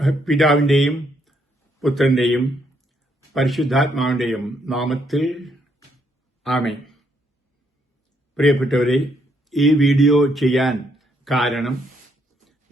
പിതാവിന്റെയും പുത്രന്റെയും പരിശുദ്ധാത്മാവിന്റെയും നാമത്തിൽ ആമേ പ്രിയപ്പെട്ടവരെ ഈ വീഡിയോ ചെയ്യാൻ കാരണം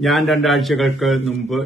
ഞാൻ രണ്ടാഴ്ചകൾക്ക് മുമ്പ്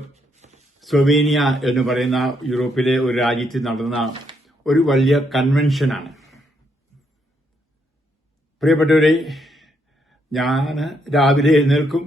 സ്ലൊവേനിയ എന്ന് പറയുന്ന യൂറോപ്പിലെ ഒരു രാജ്യത്ത് നടന്ന ഒരു വലിയ കൺവെൻഷനാണ്. പ്രിയപ്പെട്ടവരെ ഞാൻ രാവിലെ എഴുന്നേൽക്കും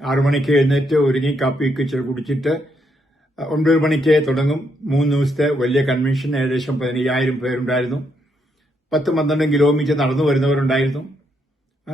ആറുമണിക്ക് എഴുന്നേറ്റ് ഒരുങ്ങി കാപ്പിയൊക്കെ കുടിച്ചിട്ട് ഒൻപത് മണിക്ക് തുടങ്ങും. മൂന്ന് ദിവസത്തെ വലിയ കൺവെൻഷൻ ഏകദേശം പതിനയ്യായിരം പേരുണ്ടായിരുന്നു. പത്ത് പന്ത്രണ്ട് കിലോമീറ്റർ നടന്നു വരുന്നവരുണ്ടായിരുന്നു.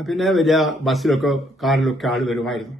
പിന്നെ വലിയ ബസ്സിലൊക്കെ കാറിലൊക്കെ ആൾ വരുമായിരുന്നു.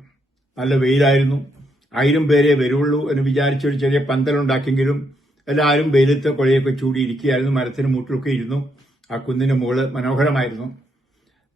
നല്ല വെയിലായിരുന്നു. ആയിരം പേരെ വരുള്ളൂ എന്ന് വിചാരിച്ചൊരു ചെറിയ പന്തലുണ്ടാക്കിയെങ്കിലും എല്ലാവരും വെയിലത്തെ കുഴയൊക്കെ ചൂടിയിരിക്കുകയായിരുന്നു. മരത്തിന് മൂട്ടിലൊക്കെ ഇരുന്നു. ആ കുന്നിന് മുകൾ മനോഹരമായിരുന്നു.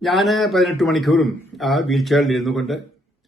ഞാൻ പതിനെട്ട് മണിക്കൂറും ആ വീൽ ചെയറിൽ ഇരുന്നു കൊണ്ട്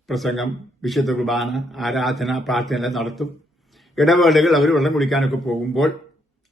പ്രസംഗം വിശുദ്ധ കുർബാന ആരാധന പ്രാർത്ഥന നടത്തും. ഇടവേളകൾ അവർ വെള്ളം കുടിക്കാനൊക്കെ പോകുമ്പോൾ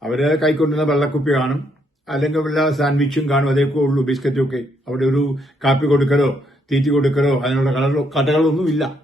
അവർ കൈക്കൊണ്ടുന്ന വെള്ളക്കുപ്പി കാണും. അല്ലെങ്കിൽ വല്ല സാൻഡ്വിച്ചും കാണും. അതേ ഉള്ളൂ ബിസ്ക്കറ്റും ഒക്കെ. അവിടെ ഒരു കാപ്പി കൊടുക്കലോ തീറ്റി കൊടുക്കലോ അതിനുള്ള കടകളോ കടകളൊന്നും ഇല്ല.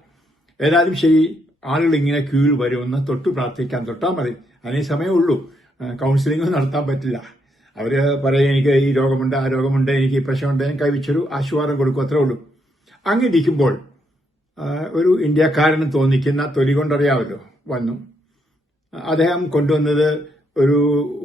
ഏതായാലും ശരി ആളുകൾ ഇങ്ങനെ ക്യൂവിൽ വരുമെന്ന് തൊട്ട് പ്രാർത്ഥിക്കാൻ തൊട്ടാൽ മതി. അതിനേ സമയമുള്ളൂ കൗൺസിലിംഗ് നടത്താൻ പറ്റില്ല. അവർ പറയും എനിക്ക് ഈ രോഗമുണ്ട് ആ രോഗമുണ്ട് എനിക്ക് ഈ പ്രശ്നമുണ്ട് ഞാൻ കൈവച്ചൊരു ആശ്വാസം കൊടുക്കും അത്രേ ഉള്ളൂ. അങ്ങനെ ഇരിക്കുമ്പോൾ ഒരു ഇന്ത്യക്കാരന് തോന്നിക്കുന്ന തൊലി കൊണ്ടറിയാമല്ലോ വന്നു. അദ്ദേഹം കൊണ്ടുവന്നത് ഒരു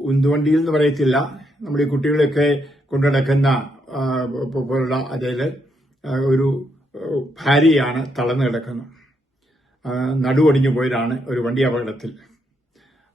ഉന്തുവണ്ടിയിൽ എന്ന് പറയത്തില്ല. നമ്മുടെ ഈ കുട്ടികളെയൊക്കെ കൊണ്ടുനടക്കുന്ന പോലുള്ള അതിൽ ഒരു ഭാര്യയാണ് തളർന്നു കിടക്കുന്നത്. നടുവടിഞ്ഞു പോയതാണ് ഒരു വണ്ടി അപകടത്തിൽ.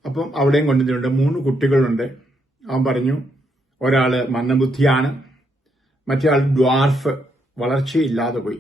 അപ്പം അവിടെയും കൊണ്ടുവന്നിട്ടുണ്ട്. മൂന്ന് കുട്ടികളുണ്ട്. അവൻ പറഞ്ഞു ഒരാൾ മന്ദബുദ്ധിയാണ്. ആൾ ഡ്വാർഫ്. വളർച്ചയില്ലാതെ പോയി.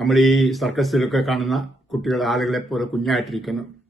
നമ്മൾ ഈ സർക്കസിലൊക്കെ കാണുന്ന കുട്ടികൾ ആളുകളെ പോലെ കുഞ്ഞായിട്ടിരിക്കുന്നു.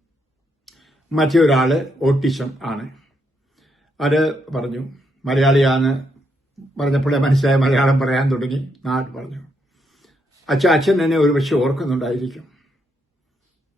മറ്റേ ഓട്ടിഷൻ ഓട്ടിസം ആണ്. അത് പറഞ്ഞു. മലയാളിയാണ് പറഞ്ഞപ്പോഴേ മനസ്സിലായ മലയാളം പറയാൻ തുടങ്ങി. നാട് പറഞ്ഞു. അച്ഛൻ അച്ഛൻ എന്നെ ഒരുപക്ഷെ ഓർക്കുന്നുണ്ടായിരിക്കും.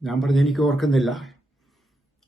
ഞാൻ പറഞ്ഞു എനിക്ക് ഓർക്കുന്നില്ല.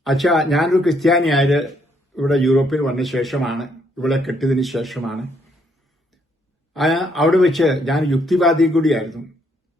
അച്ഛ ഞാനൊരു ക്രിസ്ത്യാനിയായത് ഇവിടെ യൂറോപ്പിൽ വന്ന ശേഷമാണ്. ഇവിടെ കെട്ടിയതിന് ശേഷമാണ്. അവിടെ വെച്ച് ഞാൻ യുക്തിവാദിയും കൂടിയായിരുന്നു.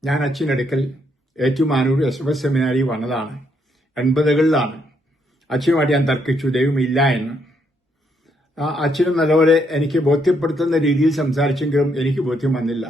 ഞാൻ അച്ഛനടുക്കൽ Ettumanoor S F S seminary വന്നതാണ്. എൺപതുകളിലാണ്. അച്ഛനുമായിട്ട് ഞാൻ തർക്കിച്ചു ദൈവമില്ല എന്ന്. അച്ഛനും നല്ലപോലെ എനിക്ക് ബോധ്യപ്പെടുത്തുന്ന രീതിയിൽ സംസാരിച്ചെങ്കിലും എനിക്ക് ബോധ്യം വന്നില്ല.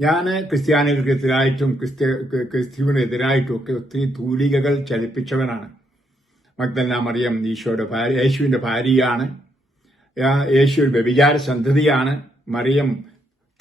ഞാൻ ക്രിസ്ത്യാനികൾക്ക് ക്രിസ്ത്യാനികൾക്കെതിരായിട്ടും ക്രിസ്ത്യ ക്രിസ്തുവിനെതിരായിട്ടും ഒക്കെ ഒത്തിരി തൂലികകൾ ചലിപ്പിച്ചവനാണ്. മക്തല്ല മറിയം ഈശോയുടെ ഭാര്യ യേശുവിന്റെ ഭാര്യയാണ്. യേശു വ്യഭിചാര സന്ധതിയാണ് മറിയം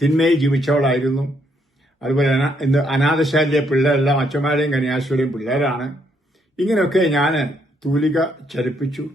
തിന്മയിൽ ജീവിച്ചവളായിരുന്നു. അതുപോലെ അനാഥശാലിയെ പിള്ളേരെല്ലാം അച്ഛന്മാരെയും കന്യാസിയുടെയും പിള്ളേരാണ്. ഇങ്ങനെയൊക്കെ ഞാൻ തൂലിക ചലിപ്പിച്ചു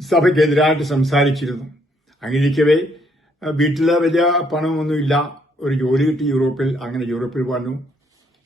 സഭയ്ക്കെതിരായിട്ട് സംസാരിച്ചിരുന്നു. അങ്ങനെയിരിക്കവേ വീട്ടിൽ വലിയ പണമൊന്നുമില്ല. ഒരു ജോലി കിട്ടി യൂറോപ്പിൽ അങ്ങനെ യൂറോപ്പിൽ വന്നു.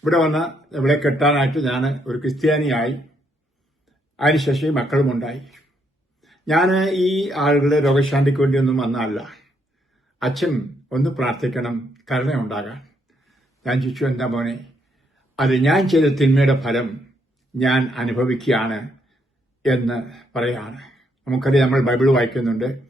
ഇവിടെ വന്ന് ഇവിടെ കെട്ടാനായിട്ട് ഞാൻ ഒരു ക്രിസ്ത്യാനിയായി. അതിനുശേഷം ഈ മക്കളും ഉണ്ടായി. ഞാൻ ഈ ആളുകളുടെ രോഗശാന്തിക്ക് വേണ്ടിയൊന്നും വന്നതല്ല. അച്ഛൻ ഒന്ന് പ്രാർത്ഥിക്കണം കരുണയുണ്ടാകാൻ. ഞാൻ ചോദിച്ചു എന്താ മോനെ? അത് ഞാൻ ചെയ്ത തിന്മയുടെ ഫലം ഞാൻ അനുഭവിക്കുകയാണ് എന്ന് പറയാണ്. നമുക്കറിയാം നമ്മൾ ബൈബിൾ വായിക്കുന്നുണ്ട്.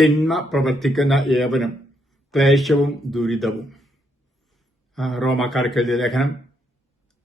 തിന്മ പ്രവർത്തിക്കുന്ന ഏവനും ക്ലേശവും ദുരിതവും. റോമാക്കാർക്ക് എഴുതിയ ലേഖനം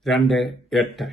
രണ്ട് എട്ട്.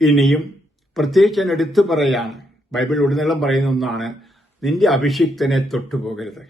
ഇനിയും പ്രത്യേകിച്ച് ഞാൻ എടുത്തു പറയാണ്. ബൈബിൾ ഉടനീളം പറയുന്ന ഒന്നാണ് നിന്റെ അഭിഷിക്തനെ തൊട്ടുപോകരുത്.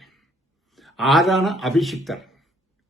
ആരാണ് അഭിഷിക്തർ?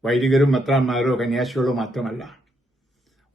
വൈദികരും മത്രാന്മാരോ കന്യാസികളോ മാത്രമല്ല.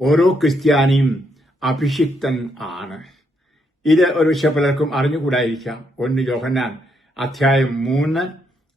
ഓരോ ക്രിസ്ത്യാനിയും അഭിഷിക്തൻ ആണ്. ഇത് ഒരു പലർക്കും അറിഞ്ഞുകൂടായിരിക്കാം. ഒന്ന് ജോഹന്നാൻ അധ്യായം മൂന്ന്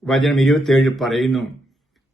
വചനം ഇരുപത്തിയേഴ് പറയുന്നു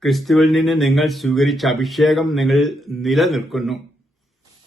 ക്രിസ്തുവിൽ നിന്ന് നിങ്ങൾ സ്വീകരിച്ച അഭിഷേകം നിങ്ങൾ നിലനിൽക്കുന്നു.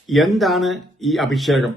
എന്താണ് ഈ അഭിഷേകം?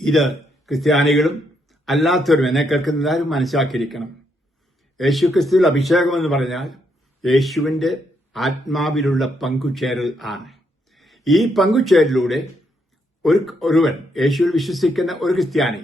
ഇത് ക്രിസ്ത്യാനികളും അല്ലാത്തവരും എന്നെ കേൾക്കുന്നതാരും മനസ്സിലാക്കിയിരിക്കണം. യേശു ക്രിസ്തുവിൽ അഭിഷേകം എന്ന് പറഞ്ഞാൽ യേശുവിന്റെ ആത്മാവിലുള്ള പങ്കുചേരൽ ആണ്. ഈ പങ്കുചേരലിലൂടെ ഒരു ഒരുവൻ യേശുവിൽ വിശ്വസിക്കുന്ന ഒരു ക്രിസ്ത്യാനി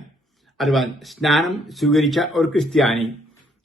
അഥവാ സ്നാനം സ്വീകരിച്ച ഒരു ക്രിസ്ത്യാനി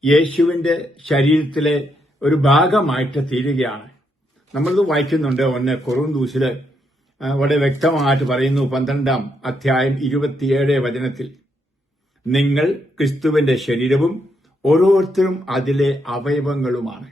യേശുവിന്റെ ശരീരത്തിലെ ഒരു ഭാഗമായിട്ട് തീരുകയാണ്. നമ്മളിത് വായിക്കുന്നുണ്ട് ഒന്ന് കൊറുന്തൂസിൽ വളരെ വ്യക്തമായിട്ട് പറയുന്നു പന്ത്രണ്ടാം അധ്യായം ഇരുപത്തിയേഴ് വചനത്തിൽ. നിങ്ങൾ ക്രിസ്തുവിന്റെ ശരീരവും ഓരോരുത്തരും അതിലെ അവയവങ്ങളുമാണ്.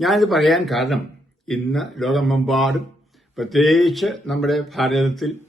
ഞാനിത് പറയാൻ കാരണം ഇന്ന് ലോകമെമ്പാടും പ്രത്യേകിച്ച് നമ്മുടെ ഭാരതത്തിൽ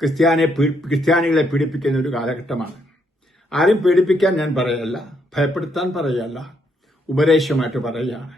ക്രിസ്ത്യാനെ ക്രിസ്ത്യാനികളെ പീഡിപ്പിക്കുന്ന ഒരു കാലഘട്ടമാണ്. ആരും പീഡിപ്പിക്കാൻ ഞാൻ പറയല്ല ഭയപ്പെടുത്താൻ പറയല്ല ഉപദേശമായിട്ട് പറയുകയാണ്.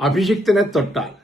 അഭിഷിക്തനെ തൊട്ടാൽ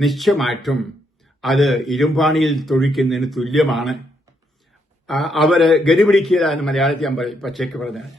നിശ്ചയമായിട്ടും അത് ഇരുമ്പാണിയിൽ തൊഴിക്കുന്നതിന് തുല്യമാണ്. അവരെ അവർ ഗതി പിടിക്കുക എന്ന് മലയാളത്തിൽ ഞാൻ പറയും പച്ചയ്ക്ക് പറഞ്ഞാൽ.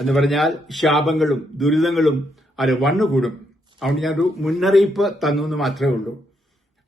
എന്ന് പറഞ്ഞാൽ ശാപങ്ങളും ദുരിതങ്ങളും അത് വണ്ണുകൂടും അതുകൊണ്ട് ഞാനൊരു മുന്നറിയിപ്പ് തന്നു എന്ന് മാത്രമേ ഉള്ളൂ.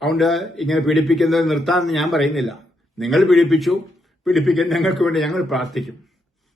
അതുകൊണ്ട് ഇങ്ങനെ പീഡിപ്പിക്കുന്നത് നിർത്താമെന്ന് ഞാൻ പറയുന്നില്ല. നിങ്ങൾ പീഡിപ്പിച്ചു പീഡിപ്പിക്കാൻ ഞങ്ങൾക്ക് വേണ്ടി ഞങ്ങൾ പ്രാർത്ഥിക്കും.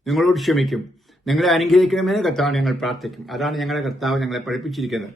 നിങ്ങളോട് ക്ഷമിക്കും. നിങ്ങളെ അനുഗ്രഹിക്കണമെന്ന് കർത്താവ് ഞങ്ങൾ പ്രാർത്ഥിക്കും. അതാണ് ഞങ്ങളുടെ കർത്താവ് ഞങ്ങളെ പഠിപ്പിച്ചിരിക്കുന്നത്.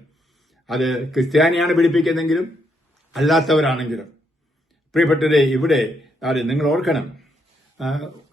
അത് ക്രിസ്ത്യാനിയാണ് പീഡിപ്പിക്കുന്നതെങ്കിലും അല്ലാത്തവരാണെങ്കിലും. പ്രിയപ്പെട്ടവരെ ഇവിടെ നിങ്ങൾ ഓർക്കണം.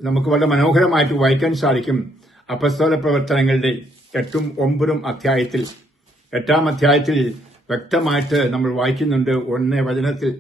നമുക്ക് വളരെ മനോഹരമായിട്ട് വായിക്കാൻ സാധിക്കും അപസ്തോല പ്രവർത്തനങ്ങളുടെ എട്ടും ഒമ്പതും അധ്യായത്തിൽ എട്ടാം അധ്യായത്തിൽ വ്യക്തമായിട്ട് നമ്മൾ വായിക്കുന്നുണ്ട്. ഒന്നേ വചനത്തിൽ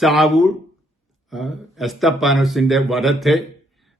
സാവൂൾ എസ്തപ്പാനോസിന്റെ വധത്തെ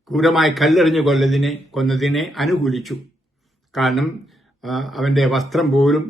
ക്രൂരമായി കല്ലെറിഞ്ഞു കൊല്ലതിനെ കൊന്നതിനെ അനുകൂലിച്ചു. കാരണം അവന്റെ വസ്ത്രം പോലും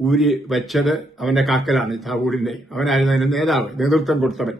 ഊരി വെച്ചത് അവന്റെ കാക്കലാണ് സാവൂളിന്റെ. അവനായിരുന്നു അതിന്റെ നേതാവ് നേതൃത്വം കൊടുത്തവൻ.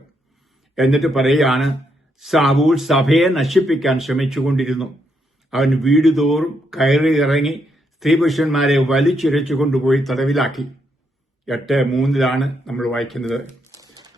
എന്നിട്ട് പറയുകയാണ് സാവൂൾ സഭയെ നശിപ്പിക്കാൻ ശ്രമിച്ചുകൊണ്ടിരുന്നു. അവൻ വീടുതോറും കയറി ഇറങ്ങി സ്ത്രീപുരുഷന്മാരെ വലിച്ചിരച്ചു കൊണ്ടുപോയി തടവിലാക്കി. എട്ട് മൂന്നിലാണ് നമ്മൾ വായിക്കുന്നത്.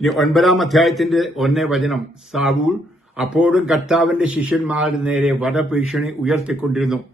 ഇനി ഒൻപതാം അധ്യായത്തിന്റെ ഒന്നേ വചനം. സാവൂൾ അപ്പോഴും കർത്താവിന്റെ ശിഷ്യന്മാരുടെ നേരെ വധഭീഷണി ഉയർത്തിക്കൊണ്ടിരുന്നു.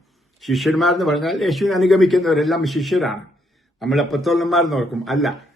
ശിഷ്യന്മാർ എന്ന് പറഞ്ഞാൽ യേശുവിനെ അനുഗമിക്കുന്നവരെല്ലാം ശിഷ്യരാണ്. നമ്മൾ അപ്പത്തോളന്മാർ നോക്കും അല്ല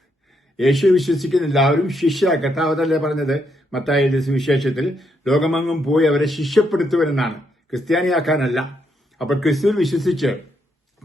യേശു വിശ്വസിക്കുന്ന എല്ലാവരും ശിഷ്യ കർത്താവതല്ലേ പറഞ്ഞത്? മത്തായ സുവിശേഷത്തിൽ ലോകമെങ്ങും പോയി അവരെ ശിഷ്യപ്പെടുത്തുവരെന്നാണ്. ക്രിസ്ത്യാനിയാക്കാനല്ല. അപ്പോൾ ക്രിസ്തുവിൽ വിശ്വസിച്ച്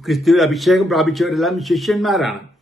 ക്രിസ്തുവിൽ അഭിഷേകം പ്രാപിച്ചവരെല്ലാം ശിഷ്യന്മാരാണ്.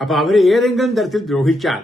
അപ്പൊ അവരെ ഏതെങ്കിലും തരത്തിൽ ദ്രോഹിച്ചാൽ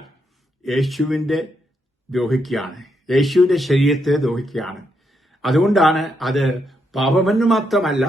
യേശുവിന്റെ ദ്രോഹിക്കുകയാണ്. യേശുവിന്റെ ശരീരത്തെ ദ്രോഹിക്കുകയാണ്. അതുകൊണ്ടാണ് അത് പാപമെന്ന് മാത്രമല്ല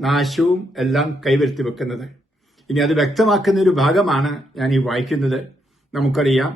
നാശവും എല്ലാം കൈവരുത്തി വെക്കുന്നത്. ഇനി അത് വ്യക്തമാക്കുന്ന ഒരു ഭാഗമാണ് ഞാൻ ഈ വായിക്കുന്നത്. നമുക്കറിയാം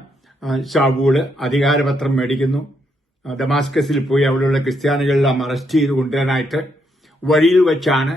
ഷാവൂൾ അധികാരപത്രം മേടിക്കുന്നു. ഡമാസ്കസിൽ പോയി അവിടെയുള്ള ക്രിസ്ത്യാനികളെല്ലാം അറസ്റ്റ് ചെയ്ത് കൊണ്ടുവരാനായിട്ട് വഴിയിൽ വെച്ചാണ്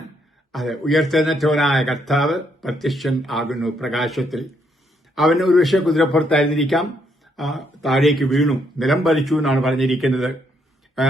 അത് ഉയർത്തെഴുന്നേറ്റവനായ കർത്താവ് പ്രത്യക്ഷൻ ആകുന്നു പ്രകാശത്തിൽ. അവൻ ഒരുപക്ഷെ കുതിരപ്പുറത്തായിരുന്നിരിക്കാം. താഴേക്ക് വീണു. നിലം പതിച്ചു എന്നാണ് പറഞ്ഞിരിക്കുന്നത്.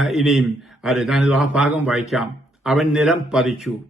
ഇനിയും അത് ഞാനിത് ആ ഭാഗം വായിക്കാം. അവൻ നിലം പതിച്ചു.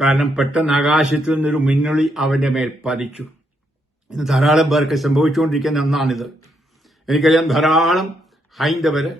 കാരണം പെട്ടെന്ന് ആകാശത്തിൽ നിന്നൊരു മിന്നൊളി അവന്റെ മേൽ പതിച്ചു. ഇന്ന് ധാരാളം പേർക്ക് സംഭവിച്ചുകൊണ്ടിരിക്കുന്ന ഒന്നാണിത്. എനിക്കറിയാം ധാരാളം ഹൈന്ദവര്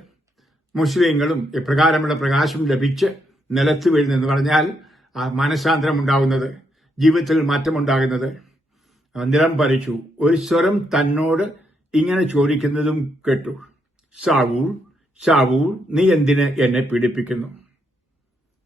മുസ്ലിങ്ങളും ഇപ്രകാരമുള്ള പ്രകാശം ലഭിച്ച് നിലത്ത് വീഴുന്നെന്ന് പറഞ്ഞാൽ ആ മനസാന്തരം ഉണ്ടാകുന്നത് ജീവിതത്തിൽ മാറ്റമുണ്ടാകുന്നത് നിറം പറിച്ചു. ഒരു സ്വരം തന്നോട് ഇങ്ങനെ ചോദിക്കുന്നതും കേട്ടു. സാവൂൾ സാവൂൾ നീ എന്തിന് എന്നെ പീഡിപ്പിക്കുന്നു?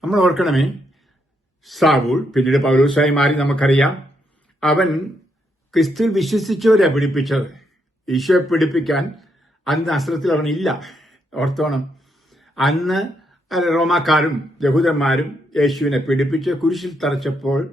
നമ്മൾ ഓർക്കണമേ സാവൂൾ പിന്നീട് പൗലോസായി മാറി നമുക്കറിയാം അവൻ ക്രിസ്തുവിൽ വിശ്വസിച്ചവരെ പിടിപ്പിച്ചത് ഈശോയെ പിടിപ്പിക്കാൻ അന്ന് അസ്ത്രത്തിൽ അവനില്ല ഓർത്തോണം. അന്ന് റോമാക്കാരും യഹൂദന്മാരും യേശുവിനെ പീഡിപ്പിച്ച് കുരിശിൽ തറച്ചപ്പോൾ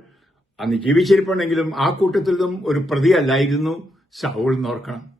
അന്ന് ജീവിച്ചിരിപ്പുണ്ടെങ്കിലും ആ കൂട്ടത്തിൽ നിന്നും ഒരു പ്രതിയല്ലായിരുന്നു ഷാവൂൾ എന്നോർക്കണം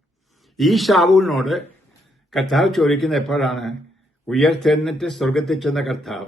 ഈ ഷാവൂളിനോട് കർത്താവ് ചോദിക്കുന്ന എപ്പോഴാണ് ഉയർത്തെന്നിട്ട് സ്വർഗത്തിൽ ചെന്ന കർത്താവ്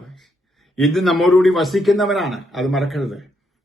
ഇന്ന് നമ്മോടുകൂടി വസിക്കുന്നവനാണ്. അത് മറക്കരുത്.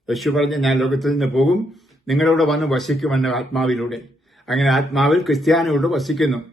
യേശു പറഞ്ഞ് ഞാൻ ലോകത്തിൽ നിന്ന് പോകും നിങ്ങളോട് വന്ന് വസിക്കുമെന്ന ആത്മാവിലൂടെ. അങ്ങനെ ആത്മാവിൽ ക്രിസ്ത്യാനിയോട് വസിക്കുന്നു.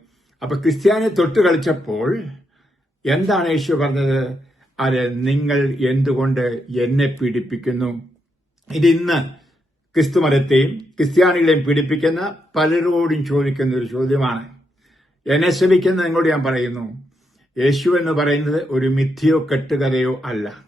അപ്പൊ ക്രിസ്ത്യാനി തൊട്ട് കളിച്ചപ്പോൾ എന്താണ് യേശു പറഞ്ഞത്? അത് നിങ്ങൾ എന്തുകൊണ്ട് എന്നെ പീഡിപ്പിക്കുന്നു? ഇത് ഇന്ന് ക്രിസ്തുമതത്തെയും ക്രിസ്ത്യാനികളെയും പീഡിപ്പിക്കുന്ന പലരോടും ചോദിക്കുന്ന ഒരു ചോദ്യമാണ്. എന്നെ ശ്രമിക്കുന്ന നിങ്ങളോട് ഞാൻ പറയുന്നു യേശു എന്ന് പറയുന്നത് ഒരു മിഥ്യയോ കെട്ടുകഥയോ അല്ല.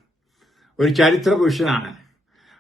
ഒരു ചരിത്ര പുരുഷനാണ്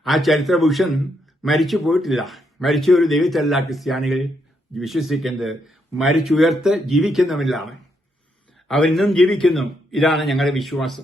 ആ ചരിത്ര പുരുഷൻ മരിച്ചു പോയിട്ടില്ല. മരിച്ച ഒരു ദൈവത്തല്ല ക്രിസ്ത്യാനികൾ വിശ്വസിക്കുന്നത്. മരിച്ചുയർത്ത് ജീവിക്കുന്നവരിലാണ്. അവൻ ഇന്നും ജീവിക്കുന്നു. ഇതാണ് ഞങ്ങളുടെ വിശ്വാസം.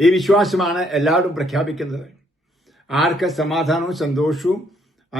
ഈ വിശ്വാസമാണ് എല്ലാവരും പ്രഖ്യാപിക്കുന്നത്. ആർക്ക് സമാധാനവും സന്തോഷവും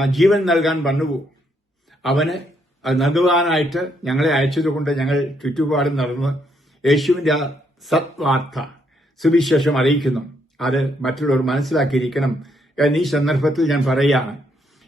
ജീവൻ നൽകാൻ വന്നുവോ അവന് അത് നൽകുവാനായിട്ട് ഞങ്ങളെ അയച്ചതുകൊണ്ട് ഞങ്ങൾ ചുറ്റുപാടും നടന്ന് യേശുവിന്റെ ആ സത്വാർത്ഥ സുവിശേഷം അറിയിക്കുന്നു. അത് മറ്റുള്ളവർ മനസ്സിലാക്കിയിരിക്കണം എന്ന് ഈ സന്ദർഭത്തിൽ ഞാൻ പറയുകയാണ്.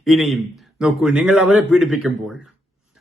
ഇനിയും നോക്കൂ നിങ്ങൾ അവരെ പീഡിപ്പിക്കുമ്പോൾ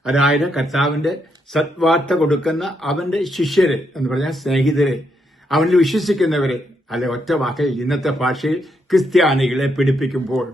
അതായത് കർത്താവിന്റെ സത്വാർത്ത കൊടുക്കുന്ന അവന്റെ ശിഷ്യരെ എന്ന് പറഞ്ഞാൽ സ്നേഹിതരെ അവനിൽ വിശ്വസിക്കുന്നവരെ അല്ലെ ഒറ്റ വാക്കിൽ ഇന്നത്തെ ഭാഷയിൽ ക്രിസ്ത്യാനികളെ പിടിപ്പിക്കുമ്പോൾ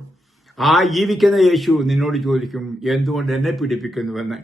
ആ ജീവിക്കുന്ന യേശു നിന്നോട് ചോദിക്കും എന്തുകൊണ്ട് എന്നെ പിടിപ്പിക്കുന്നുവെന്ന്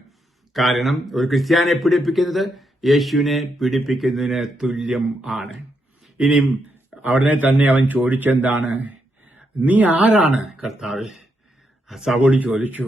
കാരണം ഒരു ക്രിസ്ത്യാനെ പിടിപ്പിക്കുന്നത് യേശുവിനെ പിടിപ്പിക്കുന്നതിന് തുല്യം ആണ്. ഇനിയും അവിടെ തന്നെ അവൻ ചോദിച്ചെന്താണ്? നീ ആരാണ് കർത്താവ്? സവോളി ചോദിച്ചു.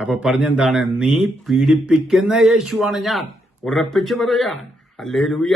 അപ്പൊ പറഞ്ഞെന്താണ്? നീ പീഡിപ്പിക്കുന്ന യേശുവാണ് ഞാൻ. ഉറപ്പിച്ചു പറയാണ് അല്ലേ ലൂയ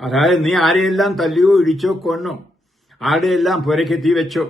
അതായത് നീ ആരെയെല്ലാം തല്ലിയോ ഇടിച്ചോ കൊന്നോ ആരുടെയെല്ലാം പുരയ്ക്ക് തീ വെച്ചോ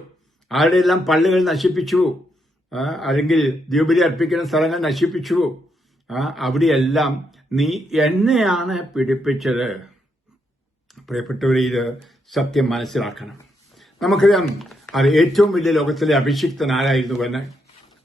ആരുടെയെല്ലാം പള്ളികൾ നശിപ്പിച്ചു അല്ലെങ്കിൽ ദ്വീപലി അർപ്പിക്കുന്ന സ്ഥലങ്ങൾ നശിപ്പിച്ചു അവിടെയെല്ലാം നീ എന്നെയാണ് പീഡിപ്പിച്ചത്. പ്രിയപ്പെട്ടവരെ ഇത് സത്യം മനസ്സിലാക്കണം. നമുക്കറിയാം അത് ഏറ്റവും വലിയ ലോകത്തിലെ അഭിഷിക്തൻ ആരായിരുന്നുവെന്ന്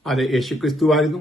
അത് യേശുക്രിസ്തുവായിരുന്നു.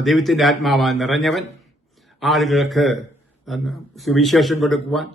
ദൈവത്തിന്റെ ആത്മാവാൻ നിറഞ്ഞവൻ. ആളുകൾക്ക് സുവിശേഷം കൊടുക്കുവാൻ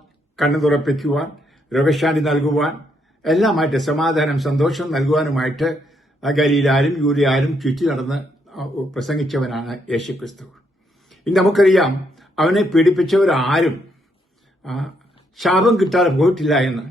കണ്ണു തുറപ്പിക്കുവാൻ രോഗശാന്തി നൽകുവാൻ എല്ലാമായിട്ട് സമാധാനം സന്തോഷം നൽകുവാനുമായിട്ട് ഗലിയിലാരും യൂരിയാരും ചുറ്റി നടന്ന് പ്രസംഗിച്ചവനാണ് യേശുക്രിസ്തു. ഇനി നമുക്കറിയാം അവനെ പീഡിപ്പിച്ചവരാരും ശാപം കിട്ടാതെ പോയിട്ടില്ല എന്ന്.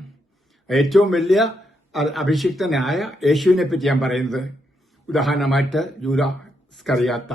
ഏറ്റവും വലിയ അഭിഷിക്തനായ യേശുവിനെ പറ്റി ഞാൻ പറയുന്നത് ഉദാഹരണമായിട്ട് ജൂത സ്കറിയാത്ത.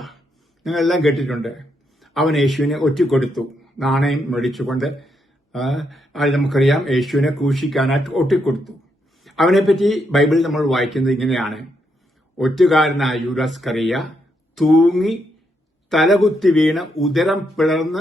നിങ്ങളെല്ലാം കേട്ടിട്ടുണ്ട്. അവൻ യേശുവിനെ ഒറ്റിക്കൊടുത്തു. നാണയം മേടിച്ചുകൊണ്ട് അത് നമുക്കറിയാം യേശുവിനെ ക്രൂശിക്കാനായിട്ട് ഒറ്റിക്കൊടുത്തു. അവനെപ്പറ്റി ബൈബിളിൽ നമ്മൾ വായിക്കുന്നത് ഇങ്ങനെയാണ്. ഒറ്റുകാരനായ യൂദാസ് കറിയ തൂങ്ങി തലകുത്തി വീണ് ഉദരം പിളർന്ന്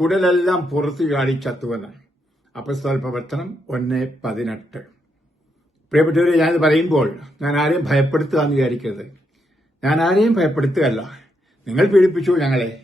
കുടലെല്ലാം പുറത്തു ചാടി ചത്തുവെന്ന്. അപ്പസ്തോല പ്രവർത്തനം ഒന്ന് പതിനെട്ട്. പ്രിയപ്പെട്ടവരെ ഞാനിത് പറയുമ്പോൾ ഞാൻ ആരെയും ഭയപ്പെടുത്തുക എന്ന് വിചാരിക്കരുത്. ഞാൻ ആരെയും ഭയപ്പെടുത്തുകയല്ല. നിങ്ങൾ പീഡിപ്പിച്ചു ഞങ്ങളെ.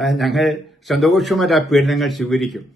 ഞങ്ങൾ സന്തോഷമായിട്ട് ആ പീഡനങ്ങൾ സ്വീകരിക്കും.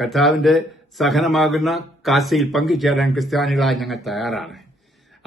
കർത്താവിന്റെ സഹനമാകുന്ന കാസയിൽ പങ്കുചേരാൻ ക്രിസ്ത്യാനികളായി ഞങ്ങൾ തയ്യാറാണ്.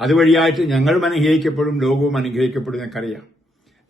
അതുവഴിയായിട്ട് ഞങ്ങളും അനുഗ്രഹിക്കപ്പെടും ലോകവും അനുഗ്രഹിക്കപ്പെടും ഞങ്ങൾക്കറിയാം.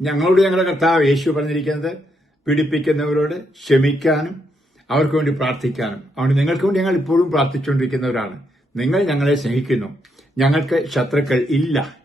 ഞങ്ങളോട് ഞങ്ങളുടെ കർത്താവ് യേശു പറഞ്ഞിരിക്കുന്നത് പീഡിപ്പിക്കുന്നവരോട് ക്ഷമിക്കാനും അവർക്ക് വേണ്ടി പ്രാർത്ഥിക്കാനും. അതുകൊണ്ട് നിങ്ങൾക്ക് വേണ്ടി ഞങ്ങൾ ഇപ്പോഴും പ്രാർത്ഥിച്ചുകൊണ്ടിരിക്കുന്നവരാണ്. നിങ്ങൾ ഞങ്ങളെ സ്നേഹിക്കുന്നു. ഞങ്ങൾക്ക് ശത്രുക്കൾ ഇല്ല.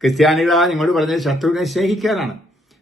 ക്രിസ്ത്യാനികളാ നിങ്ങളോട് പറഞ്ഞത് ശത്രുവിനെ സ്നേഹിക്കാനാണ്.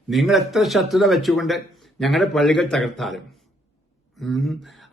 നിങ്ങൾ എത്ര ശത്രുത വെച്ചുകൊണ്ട് ഞങ്ങളുടെ പള്ളികൾ തകർത്താലും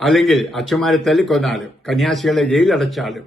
അല്ലെങ്കിൽ അച്ഛന്മാരെ തല്ലിക്കൊന്നാലും കന്യാസികളെ ജയിലടച്ചാലും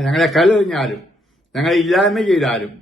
ഞങ്ങളെ കല്ലെറിഞ്ഞാലും ഞങ്ങളെ ഇല്ലായ്മ ചെയ്താലും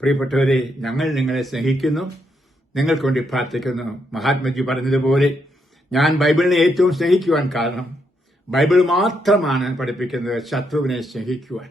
പ്രിയപ്പെട്ടവരെ ഞങ്ങൾ നിങ്ങളെ സ്നേഹിക്കുന്നു. നിങ്ങൾക്ക് വേണ്ടി പ്രാർത്ഥിക്കുന്നു. മഹാത്മജി പറഞ്ഞതുപോലെ ഞാൻ ബൈബിളിനെ ഏറ്റവും സ്നേഹിക്കുവാൻ കാരണം ബൈബിൾ മാത്രമാണ് പഠിപ്പിക്കുന്നത് ശത്രുവിനെ സ്നേഹിക്കുവാൻ.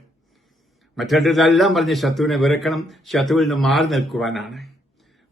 മറ്റെല്ലാം പറഞ്ഞ് ശത്രുവിനെ വെറുക്കണം ശത്രുവിൽ നിന്ന് മാറി നിൽക്കുവാനാണ്.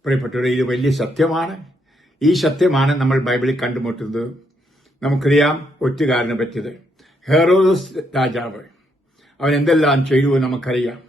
പ്രിയപ്പെട്ടവരെ ഇത് വലിയ സത്യമാണ്. ഈ സത്യമാണ് നമ്മൾ ബൈബിളിൽ കണ്ടുമുട്ടുന്നത്. നമുക്കറിയാം ഒറ്റുകാരനെ പറ്റിയത്. ഹെറോസ് രാജാവ് അവൻ എന്തെല്ലാം ചെയ്തു നമുക്കറിയാം.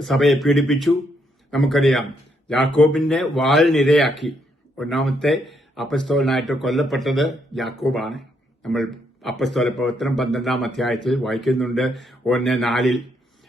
സഭയെ പീഡിപ്പിച്ചു. നമുക്കറിയാം യാക്കോബിന്റെ വാളിനിരയാക്കി ഒന്നാമത്തെ അപസ്തോലനായിട്ട് കൊല്ലപ്പെട്ടത് യാക്കോബാണ്. നമ്മൾ അപ്പസ്തോല പ്രവർത്തനം പന്ത്രണ്ടാം അധ്യായത്തിൽ വായിക്കുന്നുണ്ട് ഒന്ന് നാലിൽ.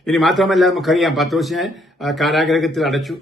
ഇനി മാത്രമല്ല നമുക്കറിയാം പത്രോസിനെ കാരാഗ്രഹത്തിൽ അടച്ചു.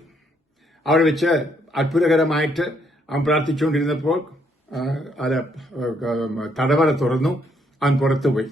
അവിടെ വെച്ച് അത്ഭുതകരമായിട്ട് അവൻ പ്രാർത്ഥിച്ചുകൊണ്ടിരുന്നപ്പോൾ അത് തടവറ തുറന്നു അവൻ പുറത്തുപോയി.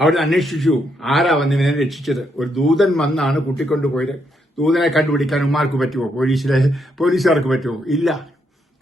അവിടെ അന്വേഷിച്ചു ആരാ വന്ന് ഇവനെ രക്ഷിച്ചത്? ഒരു ദൂതൻ വന്നാണ് കൂട്ടിക്കൊണ്ടുപോയത് ദൂതനെ കണ്ടുപിടിക്കാൻ ഉമ്മാർക്ക് പറ്റുമോ? പോലീസിലെ പോലീസുകാർക്ക് പറ്റുമോ? ഇല്ല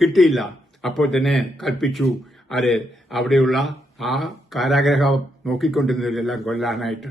കിട്ടിയില്ല. അപ്പോൾ തന്നെ കൽപ്പിച്ചു അത് അവിടെയുള്ള ആ കാരാഗ്രഹം നോക്കിക്കൊണ്ടിരുന്നവരെല്ലാം കൊല്ലാനായിട്ട്.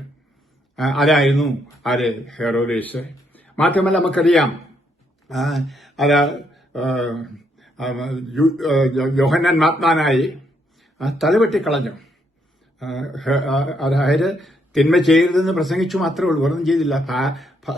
അതായിരുന്നു ആര്? ഹെറോദേശ് മാത്രമല്ല നമുക്കറിയാം അത് യോഹന്നാൻ മാത്മാനായി തലവെട്ടി തലവെട്ടിക്കളഞ്ഞു. അതായത് തിന്മ ചെയ്യരുതെന്ന് പ്രസംഗിച്ചു മാത്രമേ ഉള്ളൂ. ഒന്നും ചെയ്തില്ല.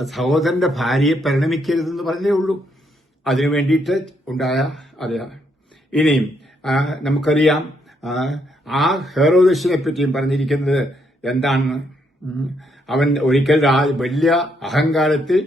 സഹോദരന്റെ ഭാര്യയെ പരിണമിക്കരുതെന്ന് പറഞ്ഞേ ഉള്ളൂ. അതിനു വേണ്ടിയിട്ട് ഉണ്ടായ അതെയാണ് ഇനിയും നമുക്കറിയാം ആ, ഹെറോദസിനെ പറ്റിയും പറഞ്ഞിരിക്കുന്നത് എന്താണ് അവൻ ഒരിക്കൽ വലിയ അഹങ്കാരത്തിൽ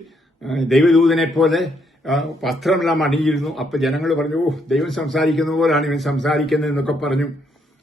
ദൈവദൂതനെ പോലെ വസ്ത്രമെല്ലാം അണിഞ്ഞിരുന്നു. അപ്പൊ ജനങ്ങൾ പറഞ്ഞു ഓ ദൈവം സംസാരിക്കുന്ന പോലാണ് ഇവൻ സംസാരിക്കുന്നത് എന്നൊക്കെ പറഞ്ഞു.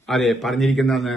അതെ പറഞ്ഞിരിക്കുന്നതെന്ന്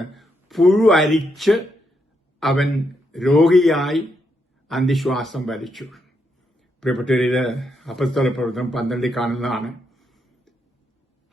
പുഴു അരിച്ച് അവൻ രോഗിയായി അന്തിശ്വാസം വലിച്ചു പ്രിയപ്പെട്ടവരിത് അപ്പസ്തോല പ്രവർത്തനം പന്ത്രണ്ടിൽ കാണുന്നതാണ്.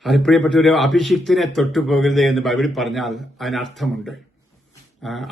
അത് പ്രിയപ്പെട്ടവര് അഭിഷിക്തിനെ തൊട്ടുപോകരുത് എന്ന് ബൈബിളിൽ പറഞ്ഞാൽ അതിനർത്ഥമുണ്ട്.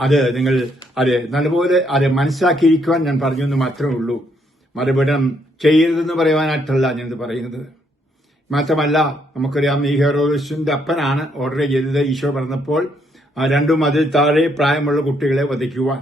അത് നിങ്ങൾ അത് നല്ലപോലെ അത് മനസ്സിലാക്കിയിരിക്കുവാൻ ഞാൻ പറഞ്ഞു എന്ന് മാത്രമേ ഉള്ളൂ. മറുപടം ചെയ്യരുതെന്ന് പറയുവാനായിട്ടല്ല ഞാനിത് പറയുന്നത്. മാത്രമല്ല നമുക്കറിയാം ഈ ഹെറോസിന്റെ അപ്പനാണ് ഓർഡർ ചെയ്തത്. ഈശോ പറഞ്ഞപ്പോൾ രണ്ടും അതിൽ താഴെ പ്രായമുള്ള കുട്ടികളെ വധിക്കുവാൻ.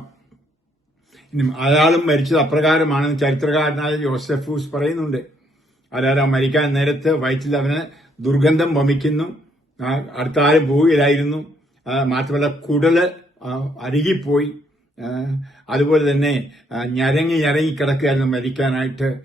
അയാളും മരിച്ചത് അപ്രകാരമാണെന്ന് ചരിത്രകാരനായ ജോസഫൂസ് പറയുന്നുണ്ട്. അതായത് മരിക്കാൻ നേരത്ത് വയറ്റിൽ അവന് ദുർഗന്ധം വമിക്കുന്നു. അടുത്ത ആരും പോവുകയില്ലായിരുന്നു. മാത്രമല്ല കുടൽ അരുകിപ്പോയി. അതുപോലെ തന്നെ ഞരങ്ങി ഞരങ്ങി കിടക്കുകയായിരുന്നു മരിക്കാനായിട്ട്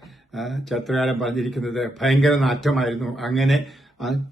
ചത്രകാലം പറഞ്ഞിരിക്കുന്നത്. ഭയങ്കര നാറ്റമായിരുന്നു. അങ്ങനെ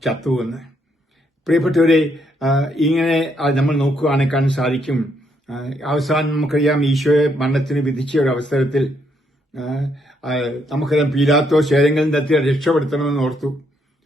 ചത്തുവെന്ന്. പ്രിയപ്പെട്ടവരെ ഇങ്ങനെ നമ്മൾ നോക്കുകയാണെങ്കിൽ കാണാൻ സാധിക്കും. അവസാനം നമുക്കറിയാം ഈശോയെ മരണത്തിന് വിധിച്ച ഒരു അവസരത്തിൽ നമുക്കറിയാം പീലാത്തോ ശേരങ്ങളിൽ തരത്തിൽ രക്ഷപ്പെടുത്തണമെന്ന് ഓർത്തു.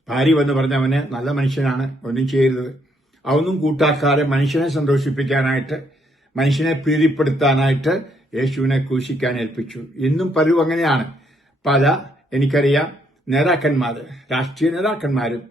ഭാര്യ വന്ന് പറഞ്ഞ അവന് നല്ല മനുഷ്യനാണ് ഒന്നും ചെയ്യരുത്. അവനും കൂട്ടാക്കാതെ മനുഷ്യനെ സന്തോഷിപ്പിക്കാനായിട്ട് മനുഷ്യനെ പ്രീതിപ്പെടുത്താനായിട്ട് യേശുവിനെ ക്രൂശിക്കാൻ ഏൽപ്പിച്ചു. ഇന്നും പലരും അങ്ങനെയാണ്. പല എനിക്കറിയാം നേതാക്കന്മാർ രാഷ്ട്രീയ നേതാക്കന്മാരും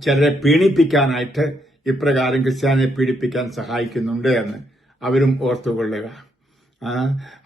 ചിലരെ പീണിപ്പിക്കാനായിട്ട് ഇപ്രകാരം ക്രിസ്ത്യാനിയെ പീഡിപ്പിക്കാൻ സഹായിക്കുന്നുണ്ട് എന്ന് അവരും ഓർത്തുകൊള്ളുക.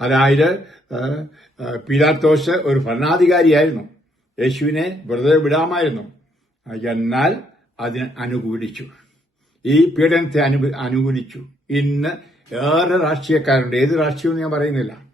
അതായത് പീലാത്തോസ് ഒരു ഭരണാധികാരിയായിരുന്നു. യേശുവിനെ വെറുതെ വിടാമായിരുന്നു. എന്നാൽ അതിന് അനുകൂലിച്ചു. ഈ പീഡനത്തെ അനു അനുകൂലിച്ചു. ഇന്ന് ഏറെ രാഷ്ട്രീയക്കാരുണ്ട്. ഏത് രാഷ്ട്രീയവും ഞാൻ പറയുന്നില്ല.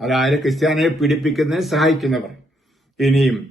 അതായത് ക്രിസ്ത്യാനിയെ പീഡിപ്പിക്കുന്നതിന് സഹായിക്കുന്നവർ. ഇനിയും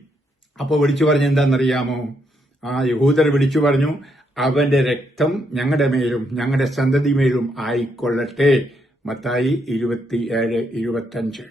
അപ്പോൾ വിളിച്ചു പറഞ്ഞ എന്താണെന്നറിയാമോ? ആ യഹൂദർ വിളിച്ചു പറഞ്ഞു അവന്റെ രക്തം ഞങ്ങളുടെ മേലും ഞങ്ങളുടെ സന്തതി മേലും ആയിക്കൊള്ളട്ടെ. മത്തായി ഇരുപത്തി ഇരുപത്തിയേഴ് ഇരുപത്തഞ്ച്.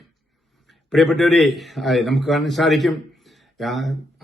പ്രിയപ്പെട്ടവരെ നമുക്ക് കാണാൻ സാധിക്കും.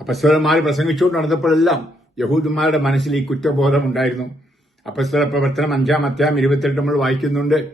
അപസ്വരന്മാർ പ്രസംഗിച്ചുകൊണ്ട് നടന്നപ്പോഴെല്ലാം യഹൂദന്മാരുടെ മനസ്സിൽ ഈ കുറ്റബോധം ഉണ്ടായിരുന്നു. അപസ്വര പ്രവർത്തനം അഞ്ചാം അധ്യായം ഇരുപത്തെട്ട് നമ്മൾ വായിക്കുന്നുണ്ട്.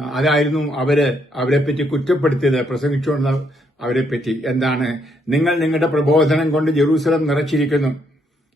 അതായിരുന്നു അവർ അവരെപ്പറ്റി കുറ്റപ്പെടുത്തിയത് പ്രസംഗിച്ചുകൊണ്ട് അവരെപ്പറ്റി. എന്താണ്? നിങ്ങൾ നിങ്ങളുടെ പ്രബോധനം കൊണ്ട് ജെറൂസലം നിറച്ചിരിക്കുന്നു.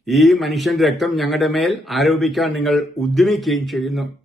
ഈ മനുഷ്യന്റെ രക്തം ഞങ്ങളുടെ മേൽ ആരോപിക്കാൻ നിങ്ങൾ ഉദ്യമിക്കുകയും ചെയ്യുന്നു.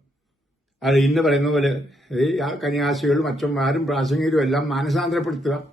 അത് ഇന്ന് പറയുന്ന പോലെ ഈ കന്യാസികളും അച്ഛന്മാരും പ്രാസംഗികരും എല്ലാം മാനസാന്തരപ്പെടുത്തുക.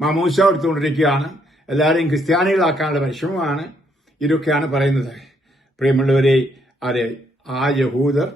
മാമൂസ എടുത്തുകൊണ്ടിരിക്കുകയാണ്. എല്ലാവരെയും ക്രിസ്ത്യാനികളാക്കാനുള്ള പരിശ്രമമാണ് ഇതൊക്കെയാണ് പറയുന്നത്. പ്രിയമുള്ളവരെ അതെ ആ യഹൂദർ.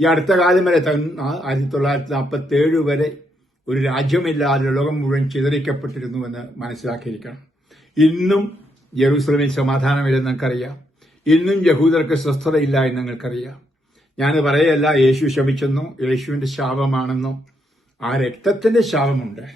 ഈ അടുത്ത കാലം വരെ ആയിരത്തി തൊള്ളായിരത്തി നാൽപ്പത്തി ഏഴ് വരെ ഒരു രാജ്യമില്ലാതെ ലോകം മുഴുവൻ ചിതറിക്കപ്പെട്ടിരുന്നു എന്ന് മനസ്സിലാക്കിയിരിക്കണം. ഇന്നും ജെറൂസലമിൽ സമാധാനമില്ലെന്ന് നിങ്ങൾക്കറിയാം ഇന്നും യഹൂദർക്ക് സ്വസ്ഥതയില്ല എന്ന് നിങ്ങൾക്കറിയാം ഞാൻ പറയല്ല യേശു ശപിച്ചെന്നോ യേശുവിന്റെ ശാപമാണെന്നോ ആ രക്തത്തിന്റെ ശാപമുണ്ട്.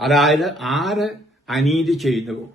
അതായത് ആര് അനീതി ചെയ്യുന്നുവോ?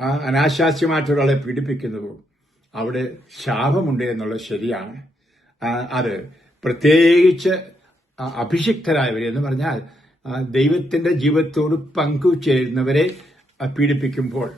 ആ അനാശാസ്യമായിട്ടൊരാളെ പീഡിപ്പിക്കുന്നുവോ? അവിടെ ശാപമുണ്ട് എന്നുള്ളത് ശരിയാണ്. അത് പ്രത്യേകിച്ച് അഭിഷിക്തരായവരെ എന്ന് പറഞ്ഞാൽ ദൈവത്തിന്റെ ജീവിതത്തോട് പങ്കുചേരുന്നവരെ പീഡിപ്പിക്കുമ്പോൾ.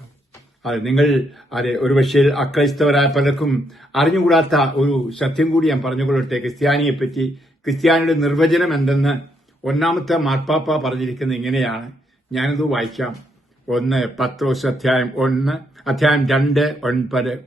അത് നിങ്ങൾ അത് ഒരുപക്ഷെ അക്രൈസ്തവരായ പലർക്കും അറിഞ്ഞുകൂടാത്ത ഒരു സത്യം കൂടി ഞാൻ പറഞ്ഞുകൊള്ളട്ടെ. ക്രിസ്ത്യാനിയെ പറ്റി ക്രിസ്ത്യാനിയുടെ നിർവചനം എന്തെന്ന് ഒന്നാമത്തെ മാർപ്പാപ്പ പറഞ്ഞിരിക്കുന്നത് ഇങ്ങനെയാണ്. ഞാനത് വായിക്കാം. ഒന്ന് പത്രോസ് അധ്യായം ഒന്ന് അധ്യായം രണ്ട് ഒൻപത്.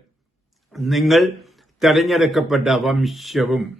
നിങ്ങൾ തെരഞ്ഞെടുക്കപ്പെട്ട വംശവും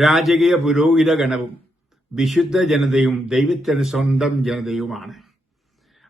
രാജകീയ പുരോഹിത ഗണവും വിശുദ്ധ ജനതയും ദൈവത്തിന് സ്വന്തം ജനതയുമാണ്.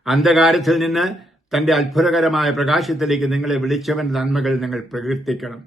അന്ധകാരത്തിൽ നിന്ന് തന്റെ അത്ഭുതകരമായ പ്രകാശത്തിലേക്ക് നിങ്ങളെ വിളിച്ചവൻ നന്മകൾ നിങ്ങൾ പ്രകീർത്തിക്കണം.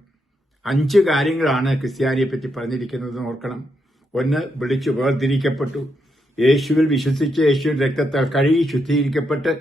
അഞ്ച് കാര്യങ്ങളാണ് ക്രിസ്ത്യാനിയെ പറ്റി പറഞ്ഞിരിക്കുന്നത് ഓർക്കണം. ഒന്ന് വിളിച്ചു വേർതിരിക്കപ്പെട്ടു. യേശുവിൽ വിശ്വസിച്ച് യേശുവിൻ രക്തത്താൽ കഴുകി ശുദ്ധീകരിക്കപ്പെട്ട്